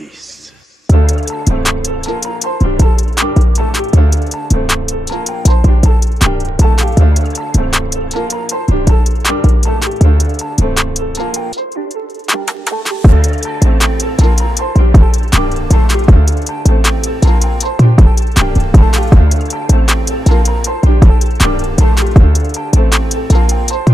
peace.